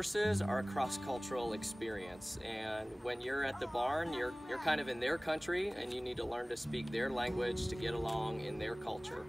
horses are a cross-cultural experience. And when you're at the barn you're you're kind of in their country and you need to learn to speak their language to get along in their culture.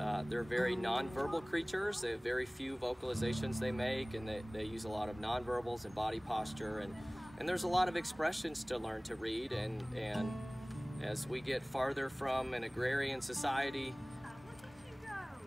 Uh, they're very non-verbal creatures. They have very few vocalizations they make and they, they use a lot of non-verbals and body posture. And and there's a lot of expressions to learn to read. And and as we get farther from an agrarian society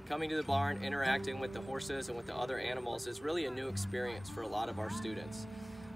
coming to the barn, interacting with the horses and with the other animals is really a new experience for a lot of our students.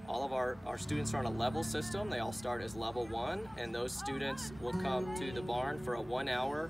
All of our, our students are on a level system. They all start as level one, and those students will come to the barn for a one hour,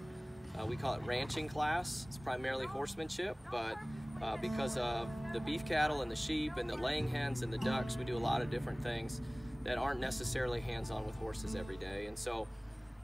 uh, we call it ranching class. It's primarily horsemanship, but uh, because of the beef cattle and the sheep and the laying hens and the ducks, we do a lot of different things that aren't necessarily hands-on with horses every day. And so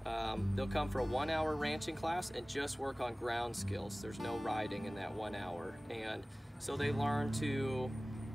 um, they'll come for a one hour ranching class and just work on ground skills. There's no riding in that one hour. And so they learn to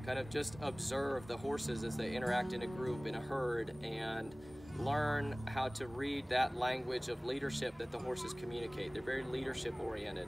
kind of just observe the horses as they interact in a group, in a herd, and learn how to read that language of leadership that the horses communicate. They're very leadership oriented.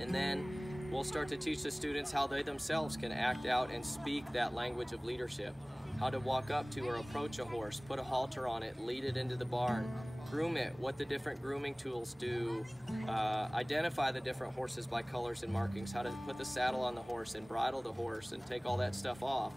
And then we'll start to teach the students how they themselves can act out and speak that language of leadership. How to walk up to or approach a horse, put a halter on it, lead it into the barn, groom it, what the different grooming tools do, uh, identify the different horses by colors and markings, how to put the saddle on the horse and bridle the horse and take all that stuff off.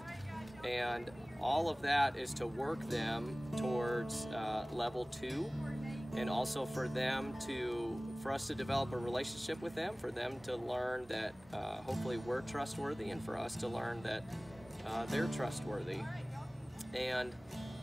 And all of that is to work them towards uh, level two and also for them to, for us to develop a relationship with them, for them to learn that uh, hopefully we're trustworthy and for us to learn that uh, they're trustworthy. And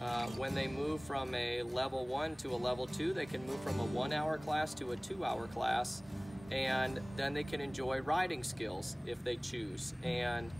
uh, when they move from a level one to a level two, they can move from a one hour class to a two hour class and then they can enjoy riding skills if they choose. And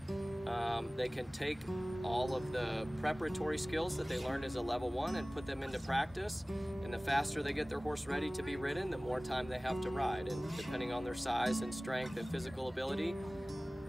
um, they can take all of the preparatory skills that they learned as a level one and put them into practice. And the faster they get their horse ready to be ridden, the more time they have to ride. And depending on their size and strength and physical ability,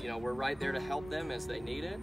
you know, we're right there to help them as they need it.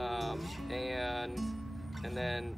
Um, and and then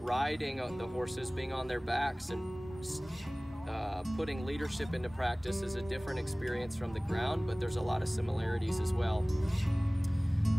riding the horses, being on their backs and uh, putting leadership into practice is a different experience from the ground, but there's a lot of similarities as well.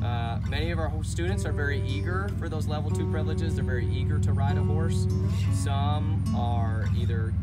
Uh, many of our students are very eager for those level two privileges. They're very eager to ride a horse. Some are either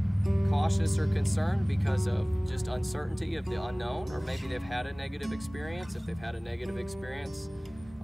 cautious or concerned because of just uncertainty of the unknown, or maybe they've had a negative experience. If they've had a negative experience,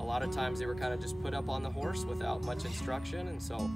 a lot of times they were kind of just put up on the horse without much instruction, and so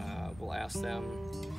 uh, we'll ask them,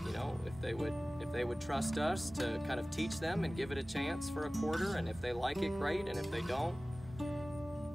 you know, if they would if they would trust us to kind of teach them and give it a chance for a quarter, and if they like it, great, and if they don't,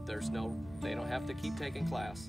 there's no they don't have to keep taking class.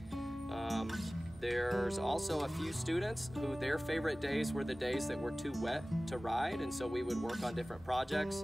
Um, there's also a few students who their favorite days were the days that were too wet to ride, and so we would work on different projects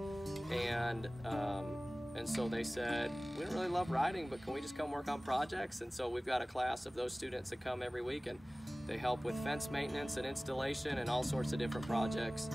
and. Um, and so they said, we don't really love riding, but can we just come work on projects? And so we've got a class of those students that come every week and they help with fence maintenance and installation and all sorts of different projects.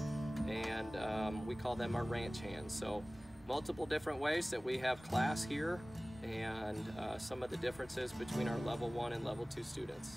And um, we call them our ranch hands. So multiple different ways that we have class here and uh, some of the differences between our level one and level two students.